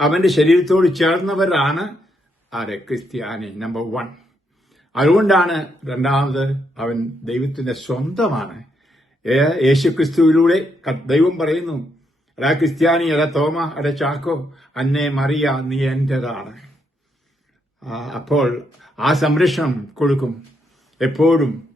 അവന്റെ ശരീരത്തോട് ചേർന്നവരാണ് ആരെ? ക്രിസ്ത്യാനി നമ്പർ വൺ അതുകൊണ്ടാണ് രണ്ടാമത് അവൻ ദൈവത്തിന്റെ സ്വന്തമാണ്. യേശു ക്രിസ്തുവിലൂടെ ദൈവം പറയുന്നു എടാ ക്രിസ്ത്യാനി എടാ തോമ എടാ ചാക്കോ അന്നെ മറിയ നീ എന്റേതാണ്. അപ്പോൾ ആ സംരക്ഷണം കൊടുക്കും. എപ്പോഴും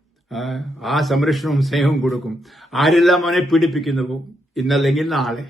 ആ, സംരക്ഷണവും സ്നേഹവും കൊടുക്കും. ആരെല്ലാം അവനെ പീഡിപ്പിക്കുന്നുവോ ഇന്നല്ലെങ്കിൽ നാളെ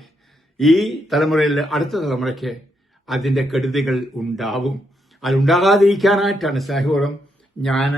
ഈ തലമുറയിൽ അടുത്ത തലമുറയ്ക്ക് അതിന്റെ കെടുതികൾ ഉണ്ടാവും. അതുണ്ടാകാതിരിക്കാനായിട്ടാണ് സ്നേഹപൂർവം ഞാൻ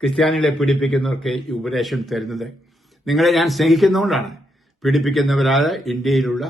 ക്രിസ്ത്യാനികളെ പീഡിപ്പിക്കുന്നവർക്ക് ഈ ഉപദേശം തരുന്നത്. നിങ്ങളെ ഞാൻ സ്നേഹിക്കുന്നതുകൊണ്ടാണ് പീഡിപ്പിക്കുന്നവരായ ഇന്ത്യയിലുള്ള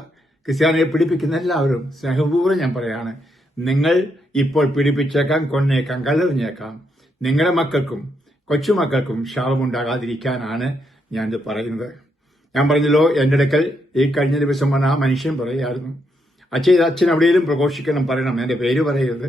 ക്രിസ്ത്യാനികളെ പീഡിപ്പിക്കുന്ന എല്ലാവരും സ്നേഹപൂർവം ഞാൻ പറയാണ് നിങ്ങൾ ഇപ്പോൾ പീഡിപ്പിച്ചേക്കാം കൊന്നേക്കാം കല്ലെറിഞ്ഞേക്കാം. നിങ്ങളുടെ മക്കൾക്കും കൊച്ചുമക്കൾക്കും ശാപമുണ്ടാകാതിരിക്കാനാണ് ഞാനിത് പറയുന്നത്. ഞാൻ പറഞ്ഞല്ലോ എന്റെ അടുക്കൽ ഈ കഴിഞ്ഞ ദിവസം വന്ന ആ മനുഷ്യൻ പറയുമായിരുന്നു അച്ഛൻ അച്ഛൻ എവിടെയെങ്കിലും പ്രഘോഷിക്കണം പറയണം. എന്റെ പേര് പറയരുത്.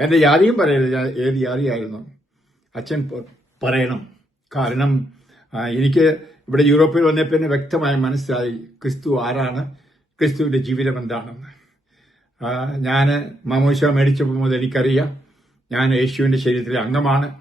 എന്റെ ജാതിയും പറയരുത്. ഏത് ജാതിയായിരുന്നു? അച്ഛൻ പറയണം. കാരണം എനിക്ക് ഇവിടെ യൂറോപ്പിൽ വന്നപ്പോൾ തന്നെ വ്യക്തമായി മനസ്സിലായി. ക്രിസ്തു ആരാണ്? ക്രിസ്തുവിന്റെ ജീവിതം എന്താണെന്ന്. ഞാൻ മാമോശ മേടിച്ചപ്പോൾ മുതൽ എനിക്കറിയാം. ഞാൻ യേശുവിന്റെ ശരീരത്തിലെ അംഗമാണ്.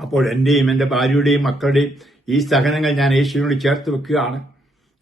അപ്പോൾ എന്റെയും എന്റെ ഭാര്യയുടെയും മക്കളുടെയും ഈ സഹനങ്ങൾ ഞാൻ യേശുവിനോട് ചേർത്ത് വെക്കുകയാണ്.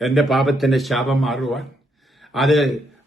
എന്റെ പാപത്തിന്റെ ശാപം മാറുവാൻ. അത്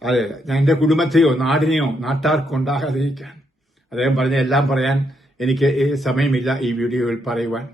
അത് എന്റെ കുടുംബത്തെയോ നാടിനെയോ നാട്ടാർക്കോ ഉണ്ടാകാതിരിക്കാൻ. അദ്ദേഹം പറഞ്ഞ എല്ലാം പറയാൻ എനിക്ക് സമയമില്ല ഈ വീഡിയോയിൽ പറയുവാൻ.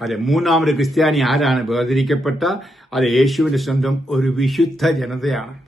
അതെ മൂന്നാമത് ക്രിസ്ത്യാനി ആരാണ് വേർതിരിക്കപ്പെട്ട? അത് യേശുവിന്റെ സ്വന്തം ഒരു വിശുദ്ധ ജനതയാണ്.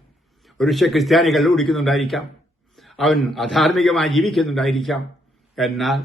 ഒരു പക്ഷെ ക്രിസ്ത്യാനികൾ കുടിക്കുന്നുണ്ടായിരിക്കാം. അവൻ അധാർമികമായി ജീവിക്കുന്നുണ്ടായിരിക്കാം. എന്നാൽ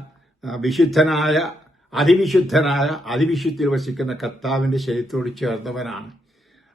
വിശുദ്ധനായ അതിവിശുദ്ധനായ അതിവിശുദ്ധിയിൽ വസിക്കുന്ന കർത്താവിന്റെ ശരീരത്തോട് ചേർന്നവനാണ്.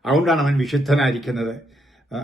അതുകൊണ്ടാണ് അവൻ വിശുദ്ധനായിരിക്കുന്നത്.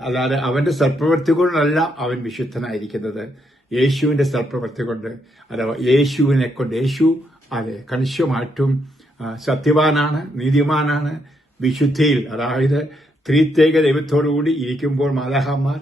അല്ലാതെ അവന്റെ സൽപ്രവൃത്തി കൊണ്ടല്ല അവൻ വിശുദ്ധനായിരിക്കുന്നത്. യേശുവിന്റെ സൽപ്രവൃത്തി കൊണ്ട് അഥവാ യേശുവിനെ കൊണ്ട് യേശു അതെ കണിശമായിട്ടും സത്യവാനാണ് നീതിമാനാണ് വിശുദ്ധിയിൽ അതായത് ത്രീത്യേക ദൈവത്തോടുകൂടി ഇരിക്കുമ്പോൾ മാലാഹന്മാർ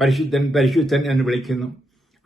പരിശുദ്ധൻ പരിശുദ്ധൻ എന്ന് വിളിക്കുന്നു.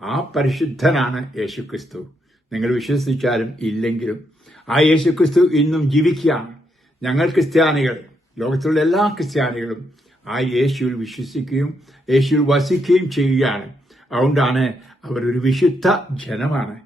ആ പരിശുദ്ധനാണ് യേശുക്രിസ്തു. നിങ്ങൾ വിശ്വസിച്ചാലും ഇല്ലെങ്കിലും ആ യേശുക്രിസ്തു ഇന്നും ജീവിക്കുകയാണ്. ഞങ്ങൾ ക്രിസ്ത്യാനികൾ ലോകത്തുള്ള എല്ലാ ക്രിസ്ത്യാനികളും ആ യേശുവിൽ വിശ്വസിക്കുകയും യേശുവിൽ വസിക്കുകയും ചെയ്യുകയാണ്. അതുകൊണ്ടാണ് അവരൊരു വിശുദ്ധ ജനമാണ്.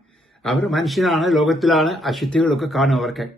അവർ മനുഷ്യനാണ് ലോകത്തിലാണ് അശുദ്ധികളൊക്കെ കാണും അവർക്ക്.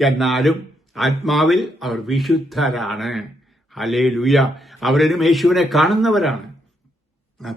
എന്നാലും ആത്മാവിൽ അവർ വിശുദ്ധരാണ്. അല്ലേ ലൂയ അവരും യേശുവിനെ കാണുന്നവരാണ്.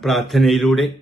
പ്രാർത്ഥനയിലൂടെ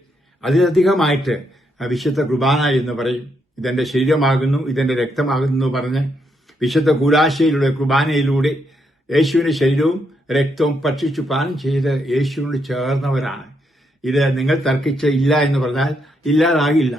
അതിലധികമായിട്ട് വിശുദ്ധ കുർബാന എന്ന് പറയും. ഇതെന്റെ ശരീരമാകുന്നു ഇതെന്റെ രക്തമാകുന്നു പറഞ്ഞ് വിശുദ്ധ കൂലാശയിലൂടെ കുർബാനയിലൂടെ യേശുവിന്റെ ശരീരവും രക്തവും ഭക്ഷിച്ചു പാനം ചെയ്ത് യേശുവിനോട് ചേർന്നവരാണ്. ഇത് നിങ്ങൾ തർക്കിച്ച ഇല്ല എന്ന് പറഞ്ഞാൽ ഇല്ലാതാകില്ല.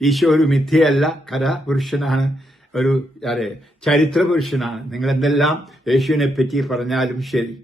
ഈശോ ഒരു മിഥ്യയല്ല കഥാപുരുഷനാണ് ഒരു അതെ ചരിത്ര പുരുഷനാണ് നിങ്ങൾ എന്തെല്ലാം യേശുവിനെ പറ്റി പറഞ്ഞാലും ശരി.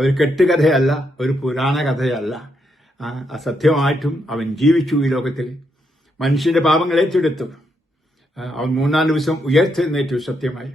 ഒരു കെട്ടുകഥയല്ല ഒരു പുരാണ കഥയല്ല സത്യമായിട്ടും അവൻ ജീവിച്ചു ഈ ലോകത്തിൽ. മനുഷ്യന്റെ പാപങ്ങൾ ഏറ്റെടുത്തു. അവൻ മൂന്നാം ദിവസം ഉയർത്തെഴുന്നേറ്റു സത്യമായി.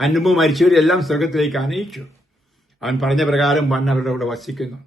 അന്നുമ്പ് മരിച്ചവരെല്ലാം സ്വർഗത്തിലേക്ക് ആനയിച്ചു അവൻ പറഞ്ഞ പ്രകാരം വണ്ണ അവരുടെ കൂടെ വസിക്കുന്നു.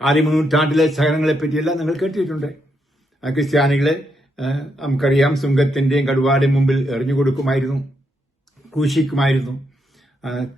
ആദ്യം നൂറ്റാണ്ടിലെ സഹനങ്ങളെ പറ്റിയെല്ലാം നിങ്ങൾ കേട്ടിട്ടുണ്ട്. ക്രിസ്ത്യാനികളെ നമുക്കറിയാം സുങ്കത്തിന്റെയും കടുവാടെയും മുമ്പിൽ എറിഞ്ഞു കൊടുക്കുമായിരുന്നു ക്രൂശിക്കുമായിരുന്നു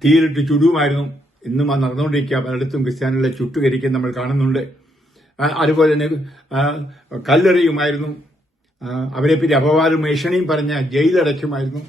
തീരിട്ട് ചുടുമായിരുന്നു. ഇന്നും ആ നടന്നുകൊണ്ടിരിക്കുക പലയിടത്തും ക്രിസ്ത്യാനികളെ ചുട്ടുകരിക്കാൻ നമ്മൾ കാണുന്നുണ്ട്. അതുപോലെ തന്നെ കല്ലെറിയുമായിരുന്നു. അവരെപ്പറ്റി അപവാദം ഏഷണിയും പറഞ്ഞ ജയിലടയ്ക്കുമായിരുന്നു.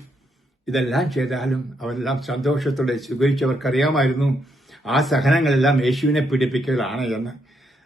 ഇതെല്ലാം ചെയ്താലും അവരെല്ലാം സന്തോഷത്തോടെ സ്വീകരിച്ചവർക്കറിയാമായിരുന്നു ആ സഹനങ്ങളെല്ലാം യേശുവിനെ പീഡിപ്പിക്കലാണ് എന്ന്.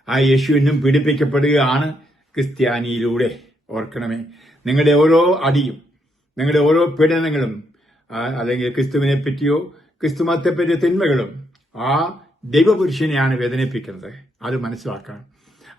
ആ യേശുവിനും പീഡിപ്പിക്കപ്പെടുകയാണ് ക്രിസ്ത്യാനിയിലൂടെ. ഓർക്കണമേ നിങ്ങളുടെ ഓരോ അടിയും നിങ്ങളുടെ ഓരോ പീഡനങ്ങളും അല്ലെങ്കിൽ ക്രിസ്തുവിനെ പറ്റിയോ ക്രിസ്തുമത്തെ പറ്റിയ തിന്മകളും ആ ദൈവപുരുഷനെയാണ് വേദനിപ്പിക്കുന്നത്. അത് മനസ്സിലാക്കണം.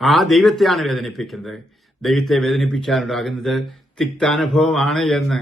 ആ ദൈവത്തെയാണ് വേദനിപ്പിക്കുന്നത്. ദൈവത്തെ വേദനിപ്പിക്കാനുണ്ടാകുന്നത് തിക്താനുഭവമാണ് എന്ന്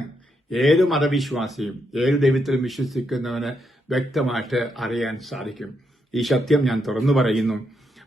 ഏത് മതവിശ്വാസിയും ഏത് ദൈവത്തിലും വിശ്വസിക്കുന്നവന് വ്യക്തമായിട്ട് അറിയാൻ സാധിക്കും. ഈ സത്യം ഞാൻ തുറന്നു പറയുന്നു.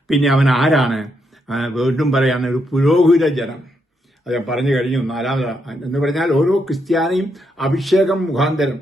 പിന്നെ അവൻ ആരാണ്? വീണ്ടും പറയാണ് ഒരു പുരോഹിത ജനം. അത് ഞാൻ പറഞ്ഞു കഴിഞ്ഞു നാലാമത് എന്ന് പറഞ്ഞാൽ ഓരോ ക്രിസ്ത്യാനിയും അഭിഷേകം മുഖാന്തരം.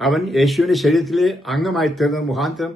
അവൻ യേശുവിന്റെ ശരീരത്തിലെ അംഗമായി തീർന്ന മുഖാന്തരം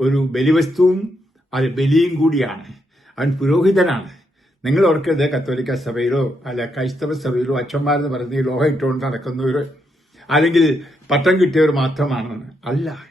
ഒരു ബലിവസ്തുവും അത് ബലിയും കൂടിയാണ്. അവൻ പുരോഹിതനാണ്. നിങ്ങൾ ഓർക്കരുത് കത്തോലിക്ക സഭയിലോ അല്ല ക്രൈസ്തവ സഭയിലോ അച്ഛന്മാരെന്ന് പറയുന്ന ഈ ലോഹ ഇട്ടുകൊണ്ട് നടക്കുന്നവര് അല്ലെങ്കിൽ പട്ടം കിട്ടിയവർ മാത്രമാണെന്ന്. അല്ല.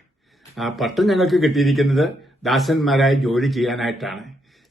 ആ പട്ടം ഞങ്ങൾക്ക് കിട്ടിയിരിക്കുന്നത് ദാസന്മാരായി ജോലി ചെയ്യാനായിട്ടാണ്.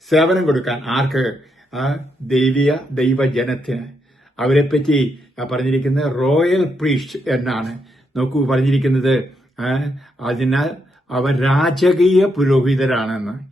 സേവനം കൊടുക്കാൻ ആർക്ക്? ദൈവിക ദൈവജനത്തിന്. അവരെപ്പറ്റി പറഞ്ഞിരിക്കുന്നത് റോയൽ പ്രീസ്റ്റ് എന്നാണ്. നോക്കൂ പറഞ്ഞിരിക്കുന്നത് അതിനാൽ അവർ രാജകീയ പുരോഹിതരാണെന്ന്.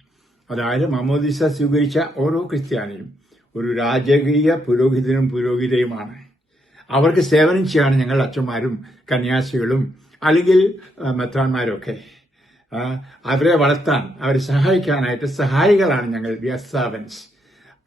അതായത് മമോദിസ സ്വീകരിച്ച ഓരോ ക്രിസ്ത്യാനിയും ഒരു രാജകീയ പുരോഹിതനും പുരോഹിതയുമാണ്. അവർക്ക് സേവനം ചെയ്യാണ് ഞങ്ങൾ അച്ഛന്മാരും കന്യാസികളും അല്ലെങ്കിൽ മെത്രാന്മാരൊക്കെ അവരെ വളർത്താൻ അവരെ സഹായിക്കാനായിട്ട് സഹായികളാണ് ഞങ്ങൾ വ്യസാവൻസ്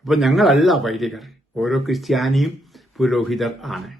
അപ്പോൾ ഞങ്ങളല്ല വൈദികർ ഓരോ ക്രിസ്ത്യാനിയും പുരോഹിതർ ആണ്.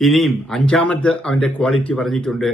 ഇനിയും അഞ്ചാമത്തെ അവന്റെ ക്വാളിറ്റി പറഞ്ഞിട്ടുണ്ട്.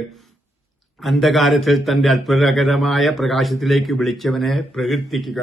അന്ധകാരത്തിൽ തന്റെ അത്ഭുതകരമായ പ്രകാശത്തിലേക്ക് വിളിച്ചവനെ പ്രകീർത്തിക്കുക.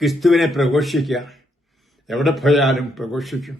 ക്രിസ്തുവിനെ പ്രഘോഷിക്കുക. എവിടെ പോയാലും പ്രഘോഷിക്കും.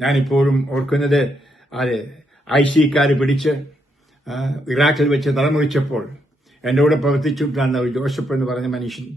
ഞാനിപ്പോഴും ഓർക്കുന്നത് ആരെ? ഐശിക്കാർ പിടിച്ച് ഇറാഖിൽ വെച്ച് തലമുറിച്ചപ്പോൾ എന്റെ കൂടെ പ്രവർത്തിച്ചിട്ടാണ് ഒരു ജോസഫ് എന്ന് പറഞ്ഞ മനുഷ്യൻ.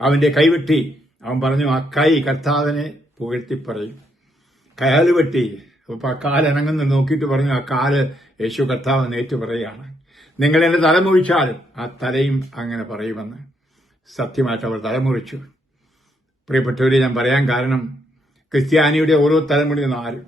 അവന്റെ കൈവെട്ടി അവൻ പറഞ്ഞു ആ കൈ കർത്താവിനെ പുകഴ്ത്തി പറയും കയാൽ വെട്ടി. അപ്പൊ ആ കാലനങ്ങുന്ന നോക്കിയിട്ട് പറഞ്ഞു ആ കാൽ യേശു കർത്താവ് നേറ്റു പറയുകയാണ്. നിങ്ങൾ എന്റെ തലമുറിച്ചാലും ആ തലയും അങ്ങനെ പറയുമെന്ന് സത്യമായിട്ട് അവർ തലമുറിച്ചു. പ്രിയപ്പെട്ടവരെ ഞാൻ പറയാൻ കാരണം ക്രിസ്ത്യാനിയുടെ ഓരോ തലമുടി ആരും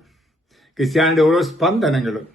ക്രിസ്ത്യാനിയുടെ ഓരോ സ്പന്ദനങ്ങളും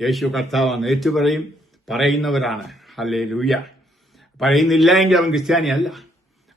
യേശു കർത്താവ് നേറ്റു പറയും പറയുന്നവരാണ്. അല്ലേ ലൂയ പറയുന്നില്ല എങ്കിൽ അവൻ ക്രിസ്ത്യാനി അല്ല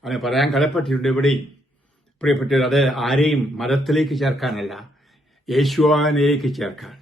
അവന് പറയാൻ കടപ്പെട്ടിട്ടുണ്ട് ഇവിടെയും പ്രിയപ്പെട്ടവർ അത് ആരെയും മതത്തിലേക്ക് ചേർക്കാനല്ല യേശുവാനിലേക്ക് ചേർക്കാൻ.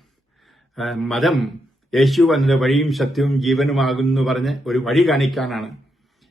മതം യേശു എന്നത് വഴിയും സത്യവും ജീവനുമാകുന്നു പറഞ്ഞ് ഒരു വഴി കാണിക്കാനാണ്.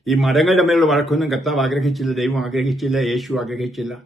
ഈ മതങ്ങൾ തമ്മിലുള്ള വഴക്കൊന്നും കർത്താവ് ആഗ്രഹിച്ചില്ല ദൈവം ആഗ്രഹിച്ചില്ല യേശു ആഗ്രഹിച്ചില്ല.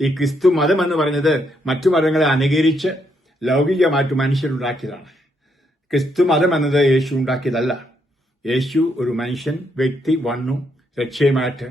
ഈ ക്രിസ്തു മതം എന്ന് പറഞ്ഞത് മറ്റു മതങ്ങളെ അനുകരിച്ച് ലൗകികമായിട്ട് മനുഷ്യരുണ്ടാക്കിയതാണ് ക്രിസ്തു മതം എന്നത് യേശു ഉണ്ടാക്കിയതല്ല. യേശു ഒരു മനുഷ്യൻ വ്യക്തി വന്നു രക്ഷയുമായിട്ട്.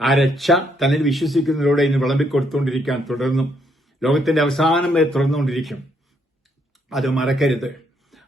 ആ രക്ഷ തന്നിൽ വിശ്വസിക്കുന്നതിലൂടെ ഇന്ന് വിളമ്പിക്കൊടുത്തുകൊണ്ടിരിക്കാൻ തുടർന്നും ലോകത്തിന്റെ അവസാനം വരെ തുടർന്നുകൊണ്ടിരിക്കും അത് മറക്കരുത്.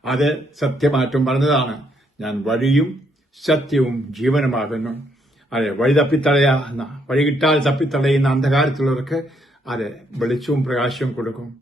അത് സത്യമാറ്റം പറഞ്ഞതാണ്. ഞാൻ വഴിയും സത്യവും ജീവനുമാകുന്നു. അതെ വഴി തപ്പിത്തടയാ വഴി കിട്ടാൽ തപ്പിത്തടയുന്ന അന്ധകാരത്തിലുള്ളവർക്ക് അത് വെളിച്ചവും പ്രകാശവും കൊടുക്കും.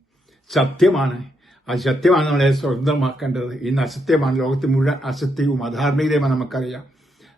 സത്യമാണ്. ആ സത്യമാണ് നമ്മളെ സ്വന്തമാക്കേണ്ടത്. ഇന്ന് അസത്യമാണ്. ലോകത്ത് മുഴുവൻ അസത്യവും അധാർമികതയുമാണ് നമുക്കറിയാം.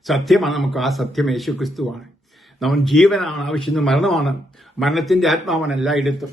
സത്യമാണ് നമുക്ക് ആ സത്യം യേശു ക്രിസ്തുവാണ് നമ്മൾ ജീവനാണ് ആവശ്യം മരണമാണ്. മരണത്തിന്റെ ആത്മാവാണ് എല്ലായിടത്തും.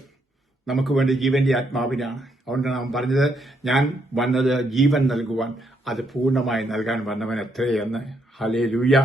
നമുക്ക് വേണ്ടി ജീവന്റെ ആത്മാവിനാണ്. അതുകൊണ്ടാണ് അവൻ പറഞ്ഞത് ഞാൻ വന്നത് ജീവൻ നൽകുവാൻ അത് പൂർണമായി നൽകാൻ വന്നവൻ എത്രയെന്ന്. ഹലേ ലൂയ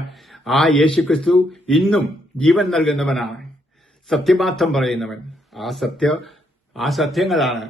ആ യേശു ക്രിസ്തു ഇന്നും ജീവൻ നൽകുന്നവനാണ് സത്യമാർത്ഥം പറയുന്നവൻ. ആ സത്യ ആ സത്യങ്ങളാണ്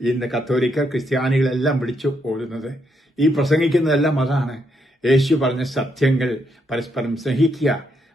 ഇന്ന് കത്തോലിക്ക ക്രിസ്ത്യാനികളെല്ലാം വിളിച്ചു ഓടുന്നത് ഈ പ്രസംഗിക്കുന്നതെല്ലാം അതാണ്. യേശു പറഞ്ഞ സത്യങ്ങൾ പരസ്പരം സ്നേഹിക്കുക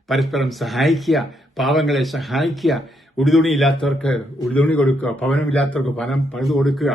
പരസ്പരം സഹായിക്കുക പാവങ്ങളെ സഹായിക്കുക ഉടുതുണി ഇല്ലാത്തവർക്ക് ഉടുതുണി കൊടുക്കുക ഭവനമില്ലാത്തവർക്ക് പണം പണിത് കൊടുക്കുക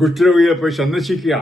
കുഷ്ഠരോഗികളെ പോയി സന്ദർശിക്കുക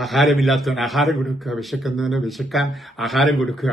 ആഹാരമില്ലാത്തവന് ആഹാരം കൊടുക്കുക വിശക്കുന്നവന് വിശക്കാൻ ആഹാരം കൊടുക്കുക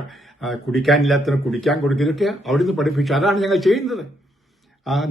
കുടിക്കാനില്ലാത്തവന് കുടിക്കാൻ കൊടുക്കുക ഇതൊക്കെ അവിടുന്ന് പഠിപ്പിച്ചു. അതാണ് ഞങ്ങൾ ചെയ്യുന്നത്.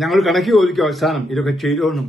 ഞങ്ങൾ കണക്കി ചോദിക്കും അവസാനം ഇതൊക്കെ ചെയ്തോണം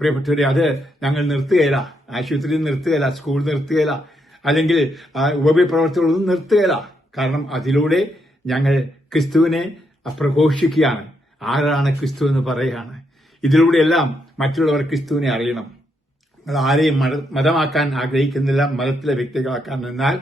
പ്രിയപ്പെട്ടവരെ അത് ഞങ്ങൾ നിർത്തുകയില്ല. ആശുപത്രിയിൽ നിർത്തുകയില്ല സ്കൂൾ നിർത്തുകയില്ല അല്ലെങ്കിൽ ആ, ഉപപ്രവർത്തനങ്ങളൊന്നും നിർത്തുകയില്ല. കാരണം അതിലൂടെ ഞങ്ങൾ ക്രിസ്തുവിനെ പ്രഘോഷിക്കുകയാണ് ആരാണ് ക്രിസ്തു എന്ന് പറയുകയാണ്. ഇതിലൂടെയെല്ലാം മറ്റുള്ളവർ ക്രിസ്തുവിനെ അറിയണം. നിങ്ങൾ ആരെയും മതമാക്കാൻ ആഗ്രഹിക്കുന്നില്ല മതത്തിലെ വ്യക്തികളാക്കാൻ. എന്നാൽ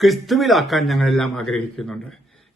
ക്രിസ്തുവിലാക്കാൻ ഞങ്ങളെല്ലാം ആഗ്രഹിക്കുന്നുണ്ട്.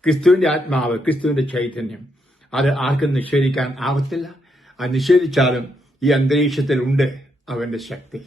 ക്രിസ്തുവിന്റെ ആത്മാവ് ക്രിസ്തുവിന്റെ ചൈതന്യം. അത് ആർക്കും നിഷേധിക്കാൻ ആവത്തില്ല. ആ നിഷേധിച്ചാലും ഈ അന്തരീക്ഷത്തിലുണ്ട് അവന്റെ ശക്തി.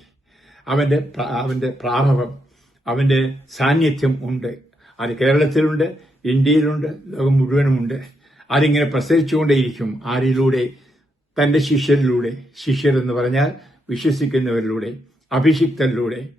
അവന്റെ അവന്റെ പ്രാഭവം അവന്റെ സാന്നിധ്യം ഉണ്ട്. അത് കേരളത്തിലുണ്ട് ഇന്ത്യയിലുണ്ട് ലോകം മുഴുവനുമുണ്ട്. അതിങ്ങനെ പ്രസരിച്ചുകൊണ്ടേയിരിക്കും ആരിലൂടെ? തന്റെ ശിഷ്യരിലൂടെ. ശിഷ്യർ എന്ന് പറഞ്ഞാൽ വിശ്വസിക്കുന്നവരിലൂടെ അഭിഷിക്തരിലൂടെ.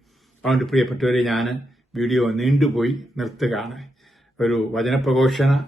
അതുകൊണ്ട് പ്രിയപ്പെട്ടവരെ ഞാൻ വീഡിയോ നീണ്ടുപോയി നിർത്തുകയാണ്. ഒരു വചനപ്രഘോഷണ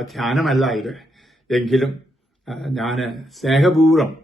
ധ്യാനമല്ല ഇത് എങ്കിലും ഞാൻ സ്നേഹപൂർവം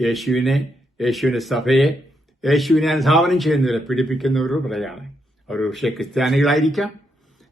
യേശുവിനെ യേശുവിന്റെ സഭയെ യേശുവിനെ അനുധാവനം ചെയ്യുന്നവരെ പീഡിപ്പിക്കുന്നവരോട് പറയാണ്. അവർ പക്ഷേ ക്രിസ്ത്യാനികളായിരിക്കാം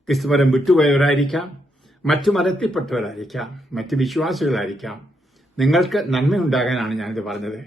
ക്രിസ്തുമരം വിട്ടുപോയവരായിരിക്കാം മറ്റു മതത്തിൽപ്പെട്ടവരായിരിക്കാം മറ്റു വിശ്വാസികളായിരിക്കാം. നിങ്ങൾക്ക് നന്മയുണ്ടാകാനാണ് ഞാനിത് പറഞ്ഞത്.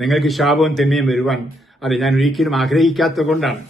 നിങ്ങൾക്ക് ശാപവും തിന്മയും വരുവാൻ അത് ഞാൻ ഒരിക്കലും ആഗ്രഹിക്കാത്തത് കൊണ്ടാണ്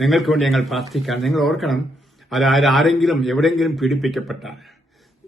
നിങ്ങൾക്ക് വേണ്ടി ഞങ്ങൾ പ്രാർത്ഥിക്കാൻ നിങ്ങൾ ഓർക്കണം അത് ആരെങ്കിലും എവിടെയെങ്കിലും പീഡിപ്പിക്കപ്പെട്ടാൽ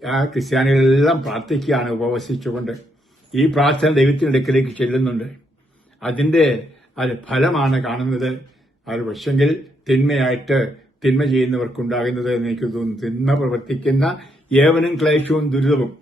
ആ ക്രിസ്ത്യാനികളെല്ലാം പ്രാർത്ഥിക്കുകയാണ് ഉപവസിച്ചുകൊണ്ട്. ഈ പ്രാർത്ഥന ദൈവത്തിന്റെ അടുക്കലേക്ക് ചെല്ലുന്നുണ്ട്. അതിന്റെ അത് ഫലമാണ് കാണുന്നത്. അത് പക്ഷെങ്കിൽ തിന്മയായിട്ട് തിന്മ ചെയ്യുന്നവർക്കുണ്ടാകുന്നത് എന്ന് എനിക്ക് തോന്നുന്നു. തിന്മ പ്രവർത്തിക്കുന്ന ഏവനും ക്ലേശവും ദുരിതവും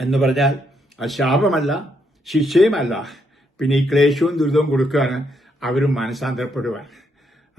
എന്ന് പറഞ്ഞാൽ അത് ശാപമല്ല ശിക്ഷയുമല്ല. പിന്നെ ഈ ക്ലേശവും ദുരിതവും കൊടുക്കുകയാണ് അവരും മനസാന്തരപ്പെടുവാൻ.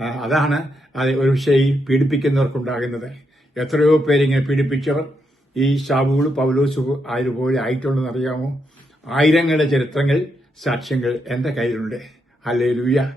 അതാണ് അത് ഒരു പക്ഷേ ഈ പീഡിപ്പിക്കുന്നവർക്കുണ്ടാകുന്നത്. എത്രയോ പേരിങ്ങനെ പീഡിപ്പിച്ചവർ ഈ ഷാബുകൾ പൗലോസ് ആയതുപോലെ ആയിട്ടുണ്ടെന്ന് അറിയാമോ? ആയിരങ്ങളുടെ ചരിത്രങ്ങൾ സാക്ഷ്യങ്ങൾ എന്റെ കയ്യിലുണ്ട്. അല്ലേ ലൂയ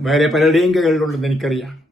വേറെ പലരുടെയും കയ്യിലുണ്ടെന്ന് എനിക്കറിയാം. ആ,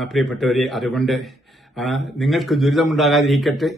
പ്രിയപ്പെട്ടവരെ അതുകൊണ്ട് ആ, നിങ്ങൾക്ക് ദുരിതമുണ്ടാകാതിരിക്കട്ടെ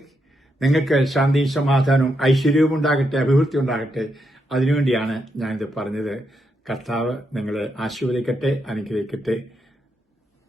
നിങ്ങൾക്ക് ശാന്തിയും സമാധാനവും ഐശ്വര്യവും ഉണ്ടാകട്ടെ അഭിവൃദ്ധി ഉണ്ടാകട്ടെ അതിനുവേണ്ടിയാണ് ഞാനിത് പറഞ്ഞത്. കർത്താവ് നിങ്ങളെ ആശീർവദിക്കട്ടെ അനുഗ്രഹിക്കട്ടെ.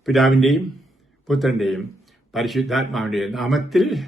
പിതാവിന്റെയും പുത്രന്റെയും പരിശുദ്ധാത്മാവിന്റെയും നാമത്തിൽ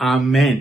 ആമേൻ.